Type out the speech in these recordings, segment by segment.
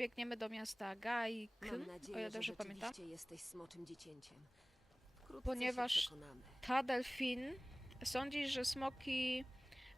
biegniemy do miasta Gaikn, Mam o ile nadzieję, że dobrze pamiętam. rzeczywiście jesteś smoczym dziecięciem. Wkrótce Ponieważ przekonamy. Ta delfin sądzi, że smoki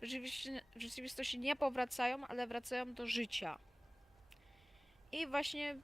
rzeczywiście, w rzeczywistości nie powracają, ale wracają do życia. I właśnie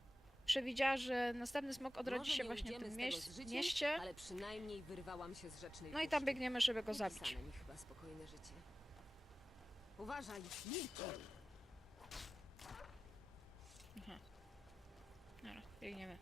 przewidziała, że następny smok odrodzi Może się nie właśnie w ujdziemy tym z tego mieś- z życiem, mieście. Ale przynajmniej wyrwałam się z rzecznej No i tam puszczy. biegniemy, żeby go zabić. Niepisane mi chyba spokojne życie. Uważaj, Milki! Dobra, biegniemy.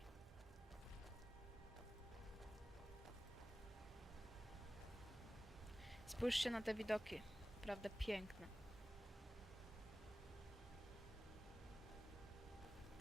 Spójrzcie na te widoki. Naprawdę piękne.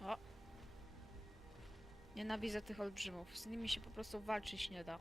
O! Nienawidzę tych olbrzymów. Z nimi się po prostu walczyć nie da.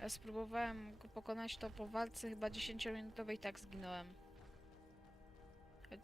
Ja spróbowałem go pokonać to po walce chyba 10-minutowej i tak zginąłem.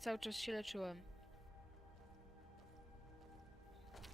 Cały czas się leczyłem.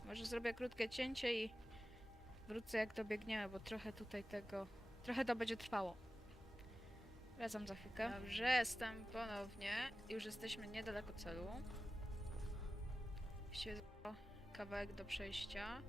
Może zrobię krótkie cięcie i wrócę jak dobiegniemy, bo trochę tutaj tego... Trochę to będzie trwało. Wracam za chwilkę. Dobrze, jestem ponownie. Już jesteśmy niedaleko celu. Właściwie kawałek do przejścia.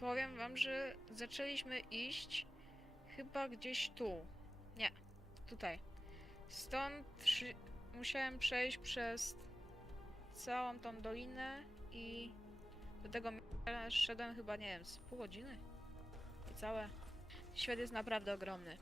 Powiem wam, że zaczęliśmy iść chyba gdzieś tu. Nie, tutaj. Stąd musiałem przejść przez całą tą dolinę i do tego szedłem chyba, nie wiem, z pół godziny. I całe. Świat jest naprawdę ogromny.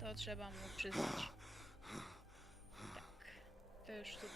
To trzeba mu przyznać. Tak. To już tu.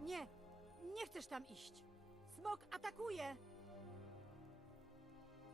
Nie, nie chcesz tam iść. Smok atakuje!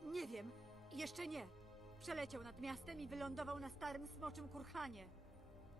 Nie wiem, jeszcze nie. Przeleciał nad miastem i wylądował na starym smoczym kurhanie.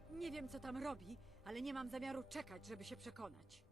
Nie wiem, co tam robi, ale nie mam zamiaru czekać, żeby się przekonać.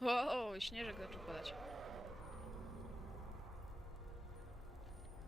O, śnieżek zaczął padać.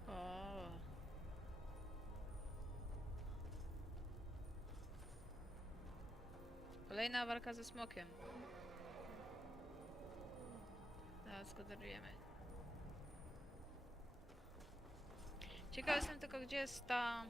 O. Kolejna walka ze smokiem. Teraz go darujemy. Ciekaw jestem tylko, gdzie jest ta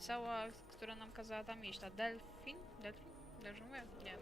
cała, która nam kazała tam iść. Ta delfin? Delfin? Dobrze mówię? Nie.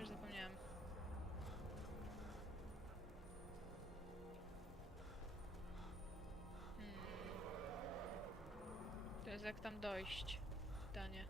Już zapomniałem. To jest jak tam dojść. Pytanie.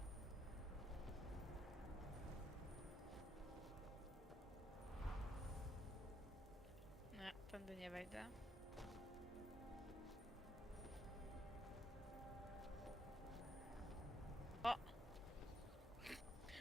Nie, tędy nie wejdę.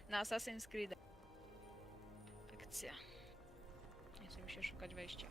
Na Assassin's Creed. Akcja. Nie chcę mi się szukać wejścia.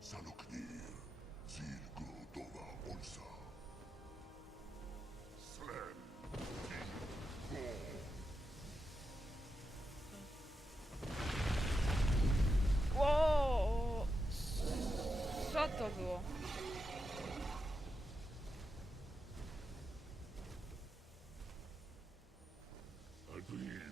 Saloknir, Zilgrodowa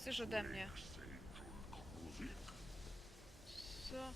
chcesz ode mnie? Co?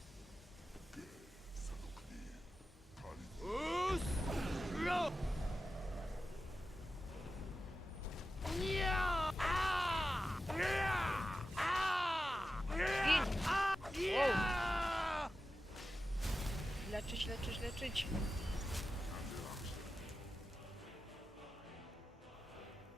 Leczyć, leczyć, leczyć.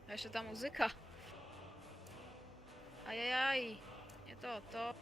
A jeszcze ta muzyka. Ajajaj. Nie to, to.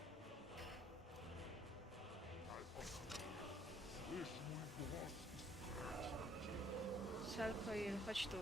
Salkoil, chodź tu.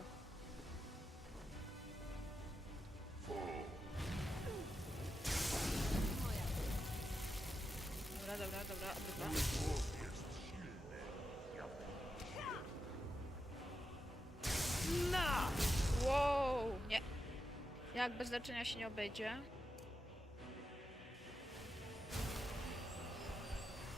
Dobra, dobra, dobra, obrywa. Wow, nie. Jak bez leczenia się nie obejdzie.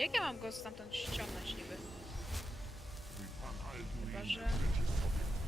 Jak ja mam go stamtąd ściągnąć niby? Chyba, że...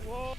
Wow.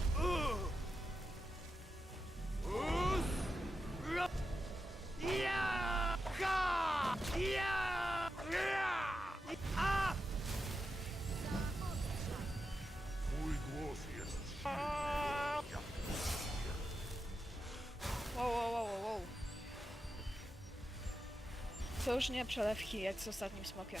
To już nie przelewki jak z ostatnim smokiem.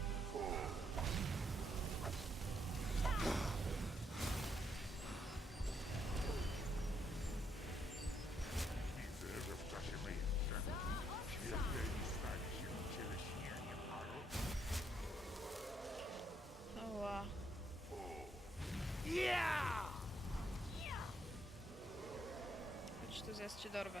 Chodź tu zjast cię dorwę.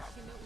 Musimy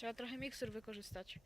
Trzeba trochę mikstur wykorzystać.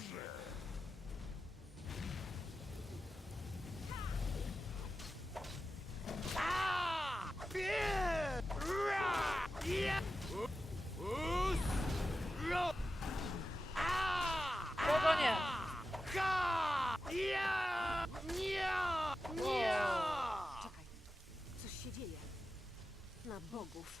Na bogów.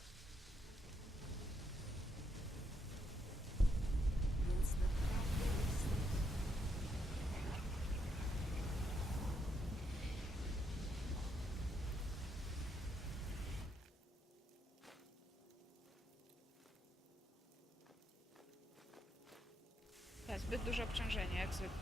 Zbyt duże obciążenie, jak zwykle.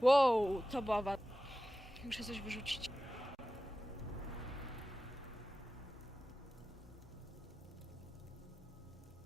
Wow, to baba. Muszę coś wyrzucić.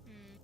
Hmm.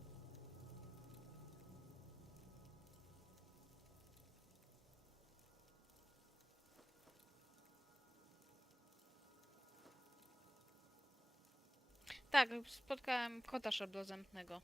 Tak, spotkałem kota szablozębnego.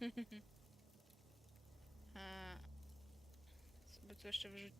Eee, Sobie tu jeszcze wyrzucić.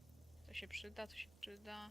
To się przyda, to się przyda.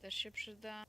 Też się przyda.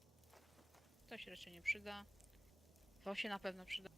To się raczej nie przyda. To się na pewno przyda.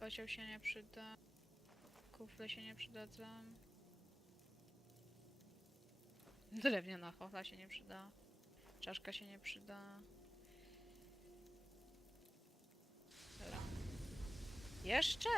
Kocioł się nie przyda. Kufle się nie przydadzą. Drewniana chochla się nie przyda. Czaszka się nie przyda. Dobra. Jeszcze?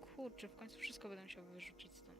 Kurczę, w końcu wszystko będę musiał wyrzucić stąd.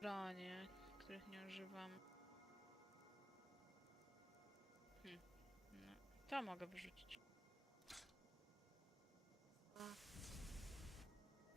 Bronie, których nie używam. Hmm. No, to mogę wyrzucić.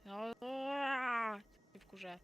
No, się wkurzę.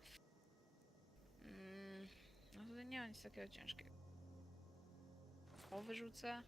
Mm, no tutaj nie ma nic takiego ciężkiego. O, wyrzucę.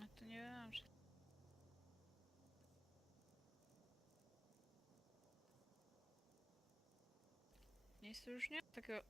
No to nie wiem, czy... Nic tu już nie takiego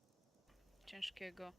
ciężkiego.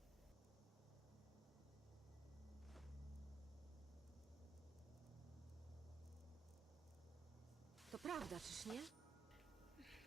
To prawda, czyż nie?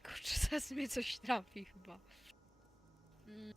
Kurczę, zaraz mnie coś trafi chyba. Mm.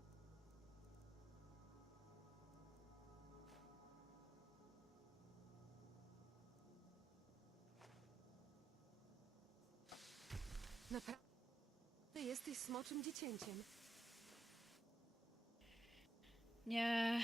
Naprawdę jesteś smoczym dziecięciem. Nie.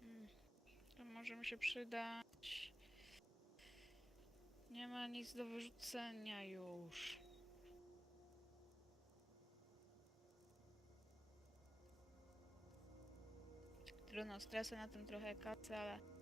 Hmm, To może mi się przydać. Nie ma nic do wyrzucenia już. Trudno, stresy na tym trochę kasy, ale...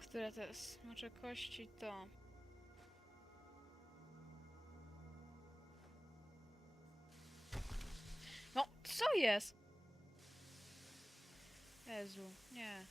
Które jest? Smocze kości to... No, co jest? Jezu, nie.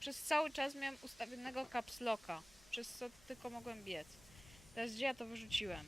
Przez cały czas miałem ustawionego caps locka, przez co tylko mogłem biec. Teraz gdzie ja to wyrzuciłem?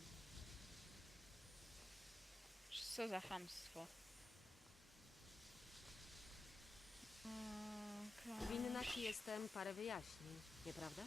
Co za chamstwo. Okej. Winna ci jestem parę wyjaśnień, nieprawda?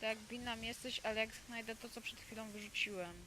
Tak, binam jesteś, ale jak znajdę to, co przed chwilą wyrzuciłem.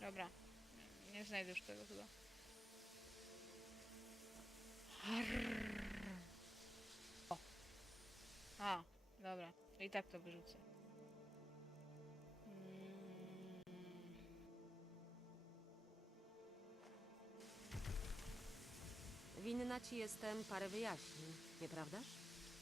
Dobra. Nie znajdę już tego chyba. Arrrr. O. A, dobra. I tak to wyrzucę. Winna ci jestem parę wyjaśnień, nieprawdaż?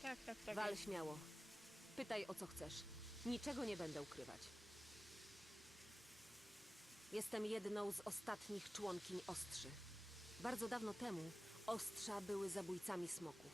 Tak, tak, tak. Wal śmiało. Pytaj o co chcesz. Niczego nie będę ukrywać. Jestem jedną z ostatnich członkiń Ostrzy. Bardzo dawno temu Ostrza były zabójcami smoków.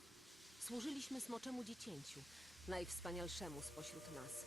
Służyliśmy smoczemu dziecięciu, najwspanialszemu spośród nas.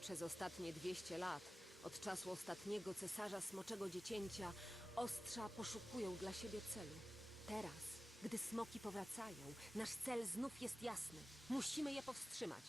Przez ostatnie 200 lat, od czasu ostatniego cesarza smoczego dziecięcia, Ostrza poszukują dla siebie celu. Teraz, gdy smoki powracają, nasz cel znów jest jasny. Musimy je powstrzymać.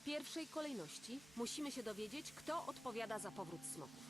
W pierwszej kolejności musimy się dowiedzieć, kto odpowiada za powrót smoków.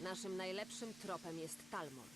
Naszym najlepszym tropem jest Talmor.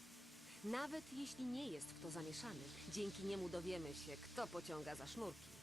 Nawet jeśli nie jest w to zamieszany, dzięki niemu dowiemy się, kto pociąga za sznurki.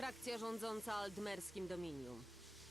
Frakcja rządząca Aldmerskim Dominium.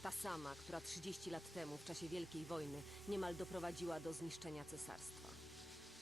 Ta sama, która 30 lat temu, w czasie Wielkiej Wojny, niemal doprowadziła do zniszczenia cesarstwa.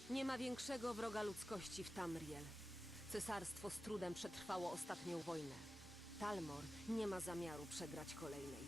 Nie ma większego wroga ludzkości w Tamriel. Cesarstwo z trudem przetrwało ostatnią wojnę. Talmor nie ma zamiaru przegrać kolejnej.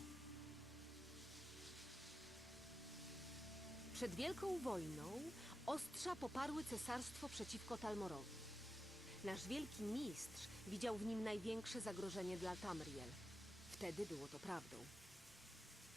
Przed Wielką Wojną ostrza poparły cesarstwo przeciwko Talmorowi. Nasz wielki mistrz widział w nim największe zagrożenie dla Tamriel. Wtedy było to prawdą.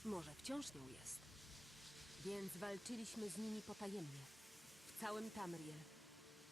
Może wciąż nią jest. Więc walczyliśmy z nimi potajemnie. W całym Tamriel.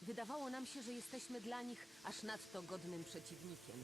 Wydawało nam się, że jesteśmy dla nich aż nadto godnym przeciwnikiem.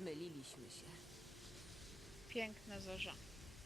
Myliliśmy się. Piękna zorza.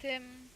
Tym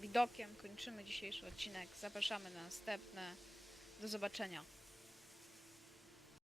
widokiem kończymy dzisiejszy odcinek. Zapraszamy na następne. Do zobaczenia.